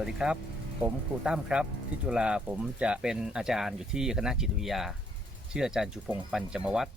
วัสดีครับ ผมครูตั้มครับ ที่จุฬาผมจะเป็นอาจารย์อยู่ที่คณะจิตวิทยา ชื่ออาจารย์ชูพงศ์ปัญจมวัฒน์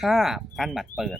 ถ้าพันหมัดเปิด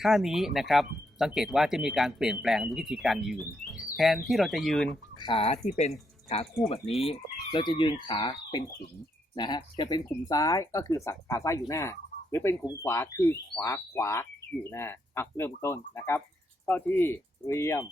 ท่านี้นะครับสังเกตว่าจะมีการเปลี่ยนแปลงวิธีการยืน แทนที่เราจะยืนขาที่เป็นขาคู่แบบนี้ เราจะยืนขาเป็นขุมนะฮะจะเป็นขุมซ้ายก็คือสักขาซ้ายอยู่หน้า หรือเป็นขุมขวาคือขวาขวา อยู่หน้าอะเริ่มต้นนะครับ เข้าที่เรียม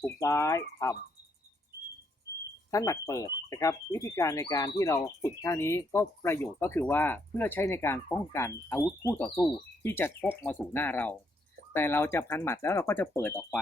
ขุมซ้ายทำท่านหมัดเปิดนะครับ วิธีการในการที่เราฝึกท่านี้ก็ประโยชน์ก็คือว่าเพื่อใช้ในการป้องกันอาวุธคู่ต่อสู้ที่จะชกมาสู่หน้าเรา แต่เราจะพันหมัดแล้วเราก็จะเปิดออกไป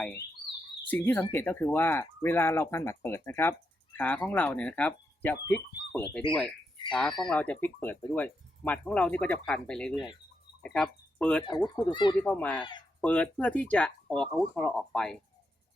สิ่งที่สังเกตก็คือว่าเวลาเราพันหมัดเปิดนะครับ ขาของเราเนี่ยนะครับจะพลิกเปิดไปด้วยขาของเราจะพลิกเปิดไปด้วย หมัดของเรานี่ก็จะพันไปเรื่อยๆนะครับ เปิดอาวุธคู่ต่อสู้ที่เข้ามา เปิดเพื่อที่จะออกอาวุธของเราออกไป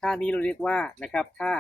ท่านี้เราเรียกว่านะครับท่า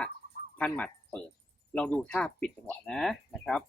พันหมัดเปิด ลองดูท่าปิดจังหวะนะนะครับ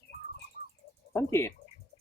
สังเกต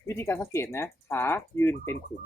วิธีการสังเกตนะขายืนเป็นขุม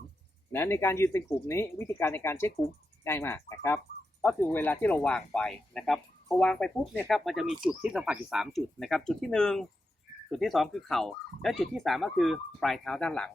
นะในการยืนเป็นขุมนี้ วิธีการในการเช็คขุมง่ายมากนะครับ ก็คือเวลาที่เราวางไปนะครับพอวางไปปุ๊บเนี่ยครับมันจะมีจุดที่สัมผัสอยู่3จุดนะครับจุดที่ 1 จุดที่ 2 คือเข่า และจุดที่ 3 ก็คือปลายเท้าด้านหลัง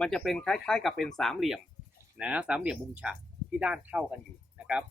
มันจะเป็นคล้ายๆ กับเป็นสามเหลี่ยม นะสามเหลี่ยมมุมฉากที่ด้านเท่ากันอยู่นะครับ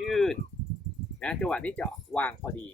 ยืนนะจังหวะนี้จะวางพอดี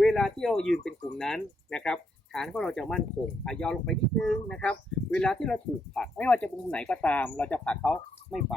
เวลาที่เรายืนเป็นกลุ่มนั้นนะครับฐานของเราจะมั่นคงอะย่อลงไปนิดนึงนะครับ เวลาที่เราถูกผลักไม่ว่าจะมุมไหนก็ตาม เราจะผลักเขาไม่ไป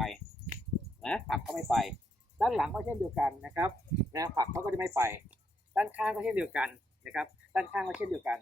นะผลักเขาไม่ไป ด้านหลังก็เช่นเดียวกันนะครับนะผลักเขาก็จะไม่ไป ด้านข้างก็เช่นเดียวกันนะครับ ด้านข้างก็เช่นเดียวกัน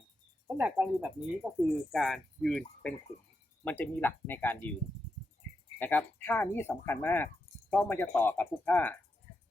ลักษณะการยืนแบบนี้ก็คือการยืนเป็นกลุ่มมันจะมีหลักในการยืน นะครับท่านี้สำคัญมาก เพราะมันจะต่อกับทุกท่า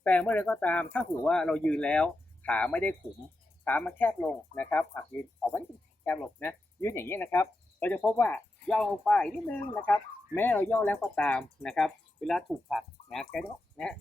แต่เมื่อไรก็ตามถ้าถือว่าเรายืนแล้ว ขาไม่ได้ขุมขามันแคบลงนะครับอะยืนออกมานิดนึงแคบลงนะยืนอย่างนี้นะครับ เราจะพบว่าย่อลงไปนิดนึงนะครับ แม้เราย่อแล้วก็ตามนะครับ เวลาถูกผลักนะแกต้องนะ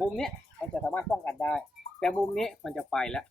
มุมนี้มันจะสามารถป้องกันได้ แต่มุมนี้มันจะไปแล้ว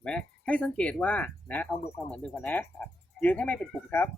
นไหมให้สังเกตว่านะเอามือเอาเหมือนเดิมกันนะอะยืนให้ไม่เป็นกลุ่มครับ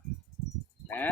นะ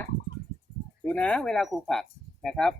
ดูนะเวลาครูผลัก นะครับ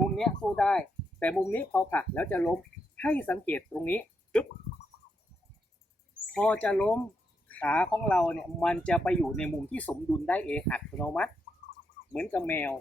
มุมเนี้ยสู้ได้ แต่มุมนี้พอผลักแล้วจะล้มให้สังเกตตรงนี้ปึ๊บพอจะล้มขาของเราเนี่ยมันจะไปอยู่ในมุมที่สมดุลได้เองอัตโนมัติ เหมือนกับแมว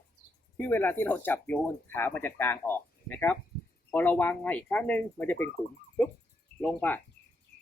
ที่เวลาที่เราจับโยนขามันจะกลางออกนะครับ พอเราวางไงอีกครั้งหนึ่งมันจะเป็นขุมปึ๊บลงไป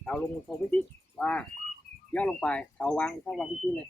เอาลงตรงพื้นที่วางย่อลงไปเอาวางเข้าวางที่พื้นเลย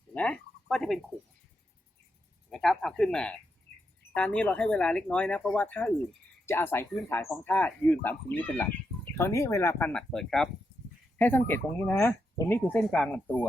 เห็นไหมก็จะเป็นขุมนะครับเอาขึ้นมา ท่านี้เราให้เวลาเล็กน้อยนะ เพราะว่าท่าอื่นจะอาศัยพื้นฐานของท่ายืนตามขุมนี้เป็นหลัก คราวนี้เวลาพันหมัดเปิดครับ ให้สังเกตตรงนี้นะ ตรงนี้คือเส้นกลางลำตัว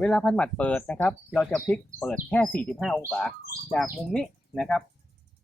เวลาพันหมัดเปิดนะครับ เราจะพลิกเปิดแค่ 45 องศา จากมุมนี้นะครับ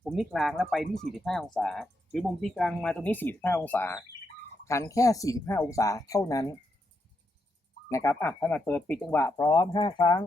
มุมนี้กลางแล้วไปที่ 45 องศา หรือมุมที่กลางมาตรงนี้ 45 องศาหันแค่ 45 องศาเท่านั้นนะครับ อะพันหมัดเปิดปิดจังหวะพร้อม 5 ครั้ง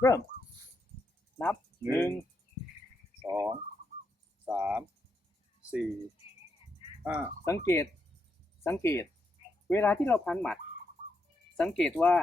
เริ่ม นับหนึ่ง องสามสี่ห้าสังเกตสังเกต เวลาที่เราพันหมัด สังเกตว่า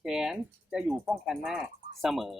แขนจะอยู่ป้องกันหน้าเสมอ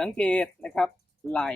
สังเกตนะครับ ไหล่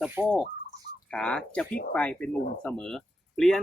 สะโพกขาจะพลิกไปเป็นมุมเสมอ เปลี่ยน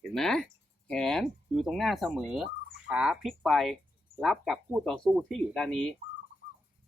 เห็นไหมแขนอยู่ตรงหน้าเสมอ ขาพลิกไปรับกับคู่ต่อสู้ที่อยู่ด้านนี้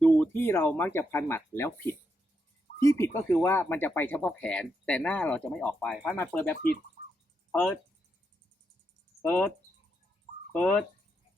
ดูที่เรามักจะพันหมัดแล้วผิด ที่ผิดก็คือว่ามันจะไปเฉพาะแขน แต่หน้าเราจะไม่ออกไปพันหมัดเปิดแบบผิดเปิดเปิดเปิด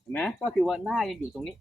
เห็นไหมก็คือว่าหน้ายังอยู่ตรงนี้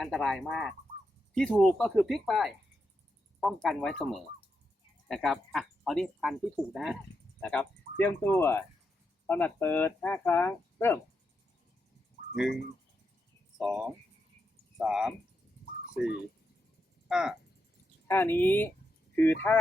อันตรายมาก ที่ถูกก็คือพลิกไปป้องกันไว้เสมอนะครับอะเอาดิพันที่ถูกนะนะครับเตรียมตัวถนัดเปิดห้าครั้ง เริ่มหนึ่งสองสามสี่ห้าท่านี้ คือท่า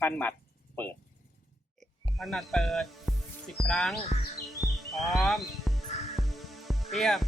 พันหมัดเปิด พันหมัดเปิดสิบครั้ง พร้อมเตรียม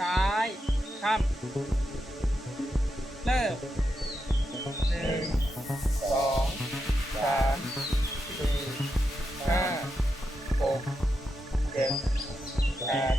ซ้ายข้ามเริ่มหนึ่งสองสามสี่ห้าหกเจ็ดแปด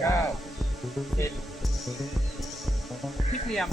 เก้าสิบพลิกเหลี่ยม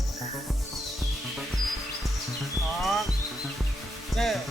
พร้ อมเตอร์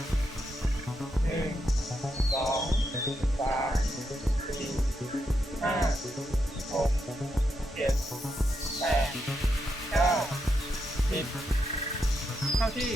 หนึ่งสองสามสี่ห้าหกเจ็ดแปดเก้าสิบเข้าที่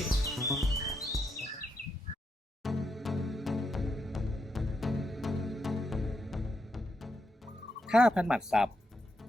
ท่าพันหมัดสับ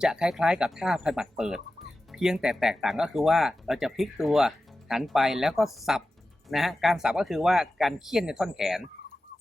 จะคล้ายๆ กับท่าพันหมัดเปิด เพียงแต่แตกต่างก็คือว่าเราจะพลิกตัว หันไปแล้วก็สับนะฮะการสับก็คือว่าการเคี่ยนในท่อนแขน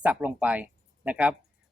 สับลงไปนะครับ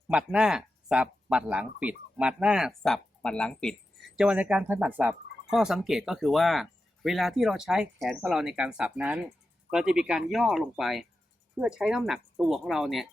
หมัดหน้าสับหมัดหลังปิด หมัดหน้าสับหมัดหลังปิดจังหวะในการพันหมัดสับข้อสังเกตก็คือว่า เวลาที่เราใช้แขนของเราในการสับนั้น เราจะมีการย่อลงไป เพื่อใช้น้ำหนักตัวของเราเนี่ย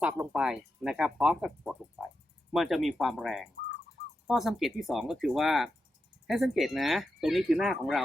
สับลงไปนะครับ พร้อมกับกดลงไป มันจะมีความแรง ข้อสังเกตที่ 2 ก็คือว่า ให้สังเกตนะ ตรงนี้คือหน้าของเรา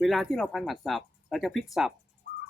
เวลาที่เราพันหมัดสับ เราจะพลิกสับ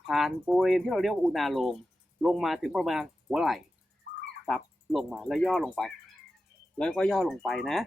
ผ่านบริเวณที่เราเรียกว่าอุณาโลมลงมาถึงประมาณหัวไหล่สับลงมาแล้วย่อลงไป แล้วก็ย่อลงไปนะ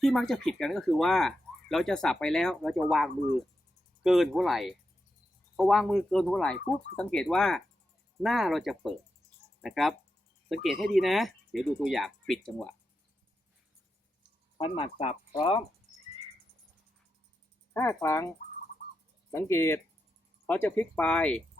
ที่มักจะผิดกันก็คือว่า เราจะสับไปแล้วเราจะวางมือเกินหัวไหล่พอวางมือเกินหัวไหล่ปุ๊บสังเกตว่าหน้าเราจะเปิดนะครับ สังเกตให้ดีนะ เดี๋ยวดูตัวอย่างปิดจังหวะพันหมัดสับพร้อมห้าครั้ง สังเกต เขาจะพลิกไป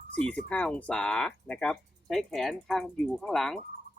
45 องศานะครับ ใช้แขนข้างอยู่ข้างหลัง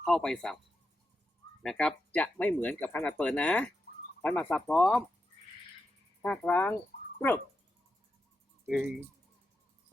เข้าไปสับนะครับ จะไม่เหมือนกับพันหมัดเปิดนะ พันหมัดสับพร้อมห้าครั้งเริ่มหนึ่ง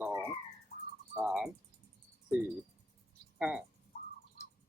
สองสามสี่ห้า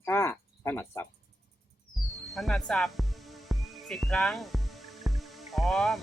ห้าพันหมัดสับถนัดสับสิบครั้ง พร้อม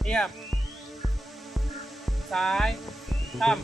เทียบ ซ้ายข้าม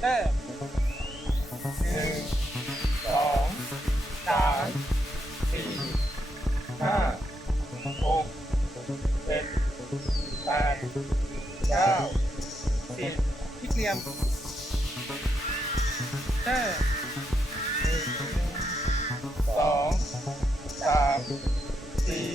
เตอร์หนึ่งสองสามสี่ห้าหกเจ็ดแปดเก้าสิบที่เตรียมเตอร์สองสามสี่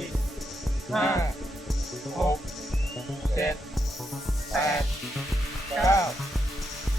ห้า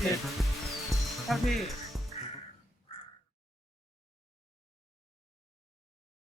แปดเก้าสิบเข้าที่